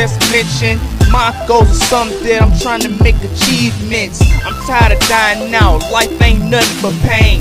just mention, my goals are something I'm trying to make achievements. I'm tired of dying now, life ain't nothing but pain.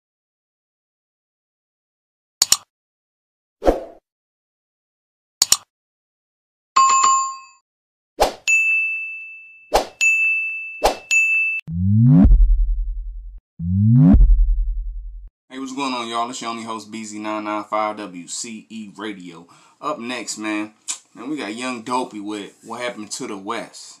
Hey, what's going on, y'all? It's your only host, BZ995WCE Radio. Up next, man, man, we got Young Dopey with What Happened to the West.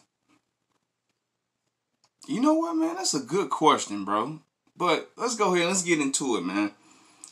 You know what, man? That's a good question, bro. But let's go ahead, let's get into it, man.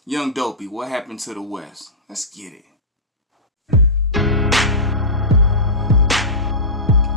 Young Dopey, What Happened to the West? Let's get it.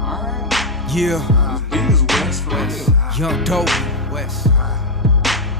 Alright. Yeah, uh, as West young dope. West,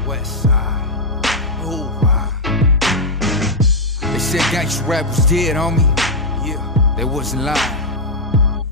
West Side. Ooh. They said gangsta rap was dead, homie. They wasn't lying.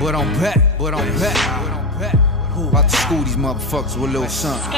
But I'm back, but I'm back, but I'm back. About to school these motherfuckers with a little something.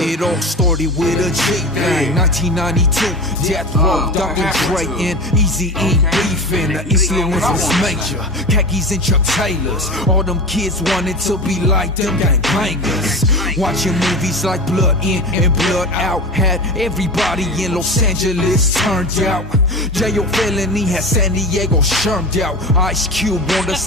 It all started with a G thing. 1992, Death Row, Uh, Dr. Dre, and Easy E beefing. The influence was major. Khakis and Chuck Taylors. All them kids wanted to be like them gangbangers. Watching movies like Blood In and Blood Out had everybody in Los Angeles turned out. Jayo Felony had San Diego shermed out. Ice Cube warned us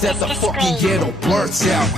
that the fucking ghetto burns out.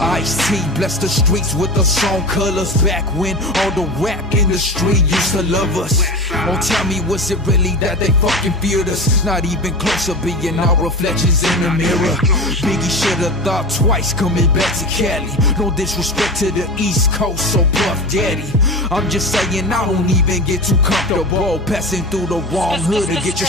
Ice T blessed the streets with the song colors back when all the rap industry used to love us. Oh, tell me, was it really that they fucking feared us? Not even close to being our reflections in the mirror. Biggie should have thought twice coming back to Cali. No disrespect to the East Coast, so Puff Daddy. I'm just saying, I don't even get too comfortable passing through the wrong hood to get your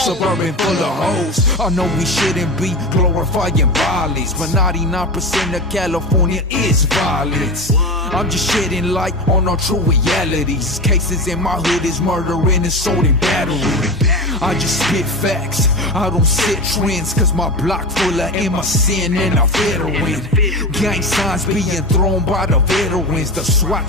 suburban full of hoes. I know we shouldn't be glorifying violence, but 99% of California is violence. I'm just shedding light on our true realities. Cases in my hood is murdering, assault, and. I just spit facts. I don't set trends, cause my block full of MSN and a veteran. Gang signs being thrown by the veterans. The SWAT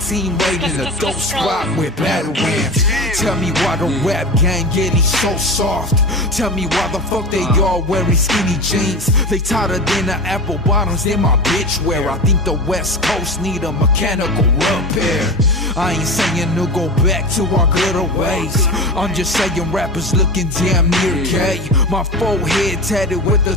team raiding the dope spot with veterans. Tell me why the rap gang getting so soft. Tell me why the fuck they uh. all wearing skinny jeans. They tighter than the apple bottoms in my bitch wear. I think the West Coast need a mechanical repair. I ain't saying to go back to our gooder ways. I'm just saying rappers looking damn near gay. My forehead tatted with the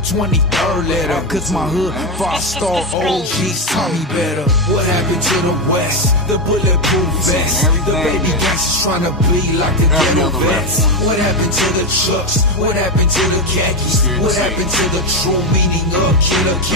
23rd letter. Cause my hood five star OGs taught me better. What happened to the West? The bulletproof vest. The baby gangsters trying to be like the ghetto vets. What happened to the chucks? What happened to the khakis? What happened to the true meaning of Killer K?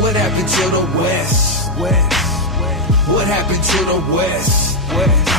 What happened to the West? West. What happened to the West? West.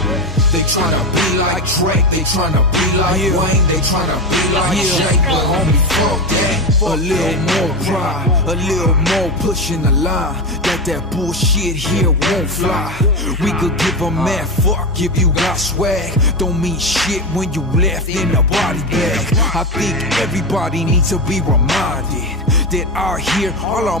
They tryna be like Drake, they tryna be like Wayne, they tryna be like Jake, but homie, fuck that. A little more pride, a little more pushing the line. That that bullshit here won't fly. We could give a mad fuck if you got swag. Don't mean shit when you left in a body bag. I think everybody needs to be reminded that out here, all our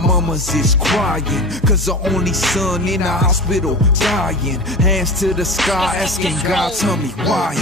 mamas is crying. Cause the only son in the hospital dying. Hands to the sky, asking God, tell me why.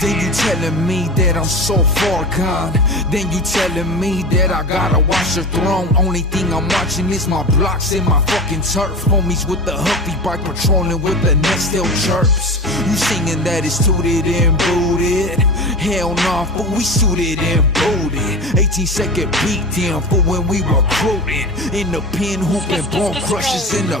Then you telling me that I'm so far gone. Then you telling me that I gotta watch the throne. Only thing I'm watching is my blocks and my fucking turf. Homies with the Huffy bike patrolling with the next still chirps. You singing that it's tooted and booted. Hell nah, fool, we suited and booted. 18 second beat down for when we recruiting. In the pen hooping, bone crushes in the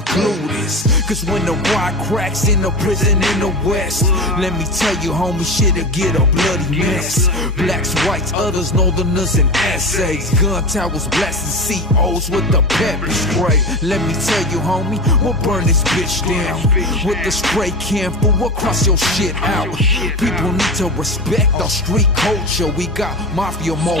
gluteus. Cause when the rock cracks in the prison in the west, let me tell you, homie, shit'll get a bloody mess. Blacks, whites, others, northerners, and essays. Gun towers blasting COs with the pepper spray. Let me tell you, homie, we'll burn this bitch down. With the spray can, fool, we'll cross your shit out. People need to respect our street culture. We got mafia more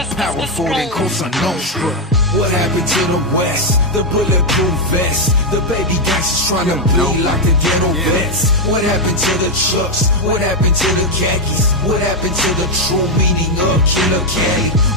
powerful than Cosa Nostra. What happened to the West? The bulletproof vest. The baby gangsters trying to be like the ghetto vets. What happened to the chucks? What happened to the khakis? What happened to the true meaning of Killer K?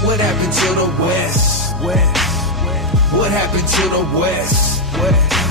What happened to the West? West. What happened to the West? West.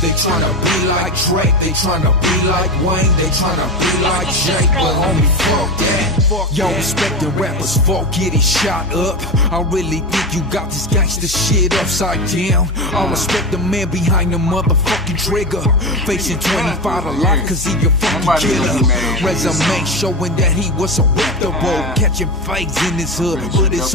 They tryna be like Drake, they tryna be like Wayne, they tryna be like Jake, but homie, fuck that. Yo, respecting rappers, fuck getting shot up. I really think you got this gangster shit upside down. I respect the man behind the motherfucking trigger. Facing 25 a lot cause he a fucking killer. Resume showing that he was a reputable. Catching fights in his hood, but his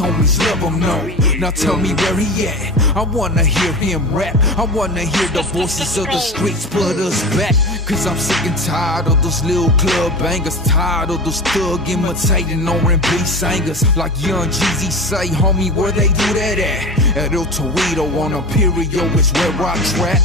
homies love him, no. Now tell me where he at. I wanna hear him rap. I wanna hear the voices of the streets put us back. Cause I'm sick and tired of those little club bangers. Tired of those thug imitating R&B singers. Like Young Jeezy say, homie, where they do that at? At El Torito on Imperial is where I trap.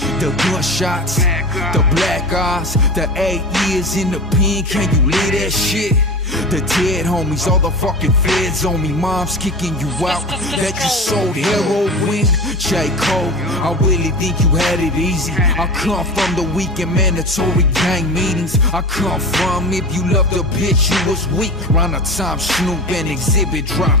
The gunshots, the black eyes, the eight years in the pen. Can you leave that shit? The dead homies, all the fucking feds on me. Mom's kicking you out. That you sold heroin. J. Cole, I really think you had it easy. I come from the weak and mandatory gang meetings. I come from if you loved a bitch, you was weak. Round the time Snoop and Xzibit drop,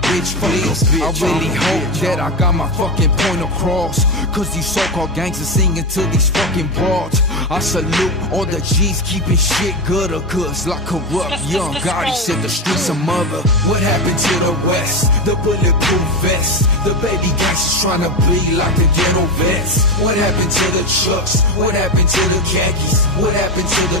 bitch, please. I really hope that I got my fucking point across. Cause these so-called gangsters singing to these fucking broads. I salute all the G's keeping shit good or cuz like Kurupt Young Gotti said the streets a mother. What happened to the West? The bulletproof vest. The baby gangsters trying to be like the ghetto vets. What happened to the trucks? What happened to the khakis? What happened to the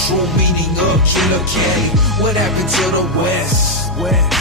true meaning of Killer K? What happened to the West? West.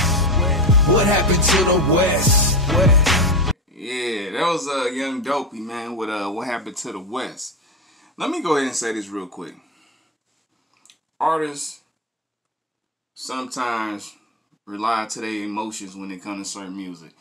What happened to the West? West. Yeah, that was a uh, young dopey man with uh what happened to the West. Let me go ahead and say this real quick. Artists sometimes rely to their emotions when it comes to certain music.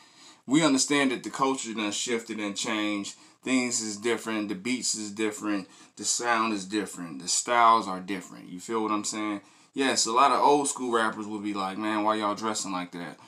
We understand that the culture done shifted and changed. Things is different. The beats is different. The sound is different. The styles are different. You feel what I'm saying? Yes, a lot of old school rappers will be like, man, why y'all dressing like that?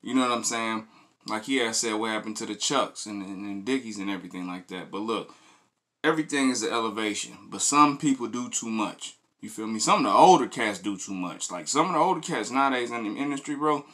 You know what I'm saying? Like he had said, what happened to the Chucks and, and, and Dickies and everything like that. But look, everything is an elevation, but some people do too much. You feel me? Some of the older cats do too much. Like some of the older cats nowadays in the industry, bro,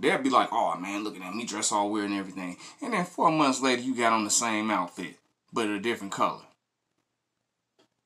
they'll be like, "Oh man, look at he dress all weird and everything," and then four months later, you got on the same outfit but a different color.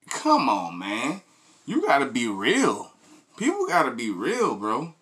Come on, man, you gotta be real. People gotta be real, bro.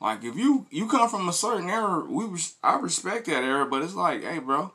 Like if you you come from a certain era, we I respect that era, but it's like, hey, bro,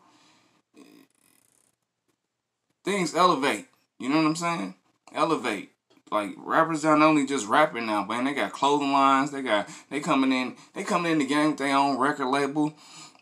things elevate. You know what I'm saying? Elevate. Like rappers not only just rapping now, man. They got clothing lines. They got they coming in. They coming in the game They own record label.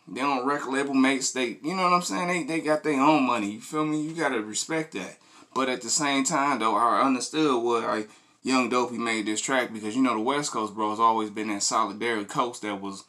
They own record label mates. They, you know what I'm saying? They they got their own money. You feel me? You gotta respect that. But at the same time, though, I understood what I Young Dopey made this track because you know the West Coast, bro, has always been that solidarity coast that was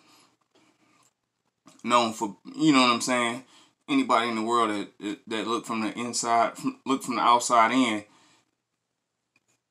known for, you know what I'm saying? Anybody in the world that that look from the inside, look from the outside in,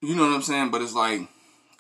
you know what I'm saying? But it's like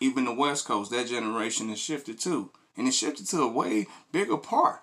even the West Coast, that generation has shifted too, and it shifted to a way bigger part.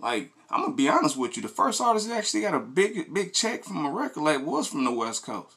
Like I'm gonna be honest with you, the first artist that actually got a big big check from a record label was from the West Coast,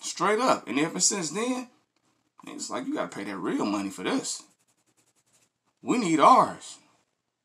straight up. And ever since then, it's like you gotta pay that real money for this. We need ours.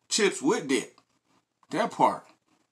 Chips with dip. That part.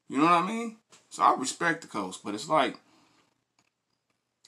You know what I mean? So I respect the coast, but it's like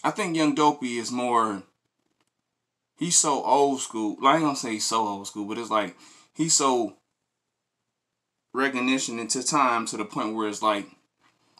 I think Young Dopey is more he's so old school. Like, I ain't gonna say he's so old school, but it's like he's so recognition into time to the point where it's like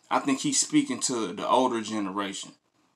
I think he's speaking to the older generation.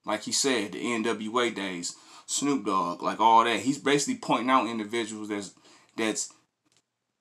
Like he said, the NWA days. Snoop Dogg, like all that. He's basically pointing out individuals that's that's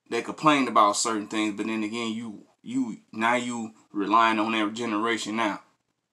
that complain about certain things, but then again, you you now you relying on that generation now.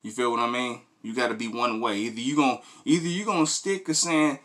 You feel what I mean? You got to be one way. Either you gonna either you gonna stick to saying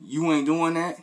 you ain't doing that,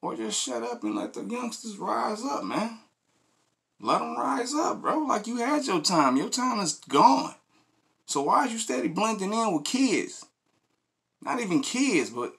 or just shut up and let the youngsters rise up, man. Let them rise up, bro. Like you had your time. Your time is gone. So why are you steady blending in with kids? not even kids, but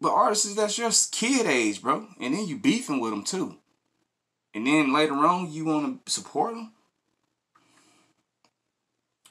but artists that's just kid age, bro. And then you beefing with them too. And then later on, you want to support them.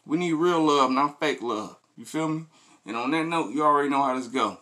We need real love, not fake love. You feel me? And on that note, you already know how this go.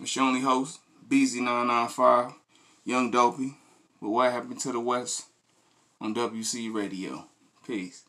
It's your only host, Bizzie995, Young Dopey, with What Happened to the West on WCE Radio. Peace.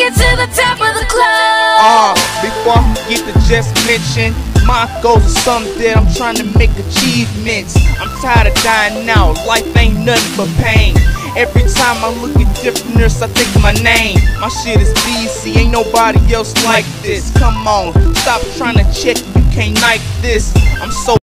It to the top of the club. Uh, before I forget to just mention, my goals are something I'm trying to make achievements. I'm tired of dying out, life ain't nothing but pain. Every time I look at different nurse, I think my name. My shit is BC, ain't nobody else like this. Come on, stop trying to check, you can't like this. I'm so